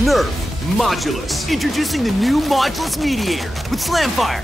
Nerf Modulus. Introducing the new Modulus Mediator with Slamfire.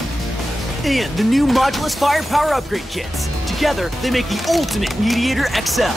And the new Modulus Firepower Upgrade Kits. Together, they make the ultimate Mediator XL.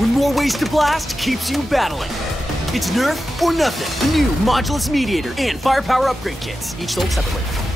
When more ways to blast keeps you battling. It's Nerf or nothing. The new Modulus Mediator and Firepower Upgrade Kits, each sold separately.